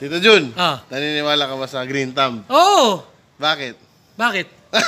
Tito Jun, Ah. naniniwala ka ba sa Green Thumb? Oo! Bakit? Bakit?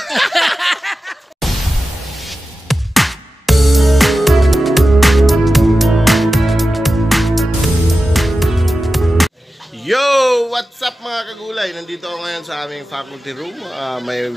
Yo! What's up mga kagulay? Nandito ako ngayon sa aming faculty room. Ah, may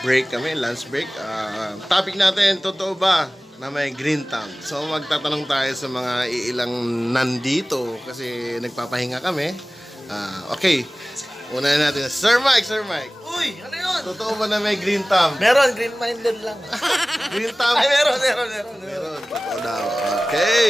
break kami, lunch break. Ah, topic natin, totoo ba na may green thumb? So magtatanong tayo sa mga iilang nandito kasi nagpapahinga kami. Ah, okay. Una natin, Sir Mike, Sir Mike. Uy, ano yun? Totoo ba na may green thumb? Meron, green-minded lang. Green thumb? Ay, meron, meron, meron. meron. Meron, totoo daw. Okay.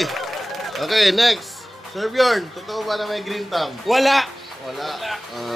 Okay, next. Sir Bjorn, totoo ba na may green thumb? Wala! Wala.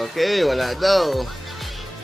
Okay, wala daw.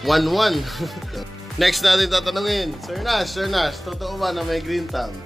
1-1. Next natin tatanungin. Sir Nash, Sir Nash, totoo ba na may green thumb?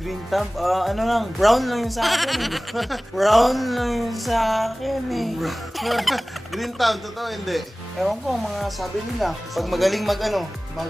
Green thumb, ah, ano lang, brown lang yun sa akin. eh. brown lang yun sa akin eh. green thumb, totoo hindi? Ewan ko, mga sabi nila, pag magaling mag ano, mag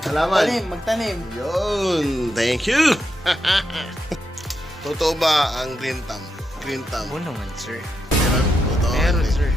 Salamat. tanim, magtanim. Yun, thank you. totoo ba ang green thumb? Green thumb. Oo naman, sir. Meron, totoo. Meron, hindi? sir.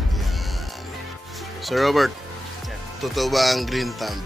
Sir Robert, Sir. totoo ba ang green thumb?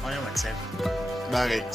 Oo naman, sir. Bakit?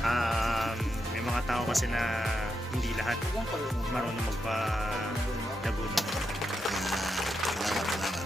Um, may mga tao kasi na hindi lahat marunong. Salamat, salamat.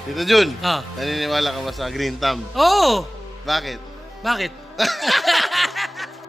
Tito Jun, Ah. naniniwala ka ba sa green thumb? Oo! Bakit? Bakit?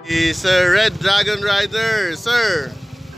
Si Sir Red Dragon Rider. Sir,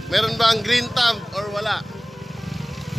meron ba ang green thumb or wala?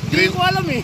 Hindi Green- ko alam eh.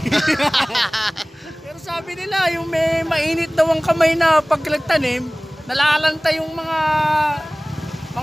Pero sabi nila, yung may mainit daw ang kamay na pag nagtanim, nalalanta yung mga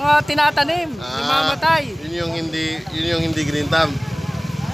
mga tinatanim, namamatay. Ah, Yun yung hindi, yun yung hindi green thumb.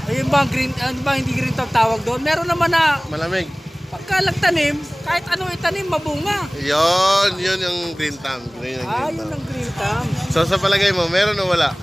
Ayun ba green, ano ba hindi green tawag tawag doon? Meron naman na Malamig. pagka nagtanim, kahit ano itanim, mabunga. Yun, yun yung green thumb. Yun yung Ah, green yun thumb. ang green thumb. So sa palagay mo, meron o wala?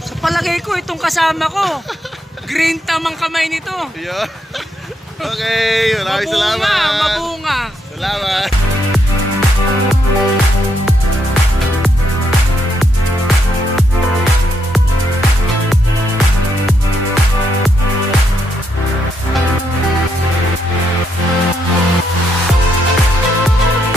Sa palagay ko, itong kasama ko, green thumb ang kamay nito. Yun. Okay, maraming salamat. Mabunga, mabunga. Salamat.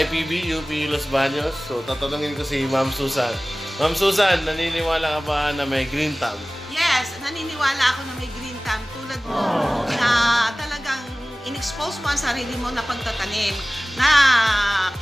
IPB, UP Los Baños. So, tatanungin ko si Ma'am Susan. Ma'am Susan, naniniwala ka ba na may green thumb? Yes, naniniwala ako na may green thumb tulad mo na talagang in-expose mo ang sarili mo na pagtatanim. Na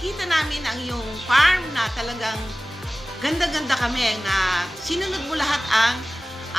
kita namin ang iyong farm na talagang ganda-ganda kami na sinunod mo lahat ang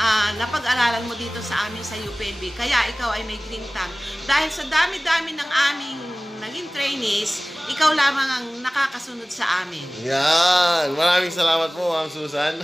ah, napag-aralan mo dito sa amin sa UPLB. Kaya ikaw ay may green thumb. Dahil sa dami-dami ng aming naging trainees, ikaw lamang ang nakakasunod sa amin. Yan. Maraming salamat po, Ma'am Susan.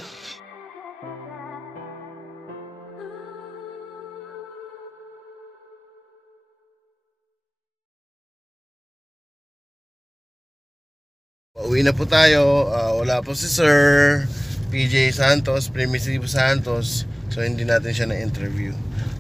Pauwi na po tayo. Ah, wala po si Sir PJ Santos, Primitivo Santos. So, hindi natin siya na-interview.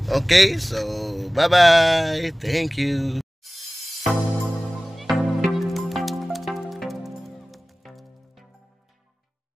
Okay, so, bye-bye. Thank you.